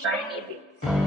Shiny things.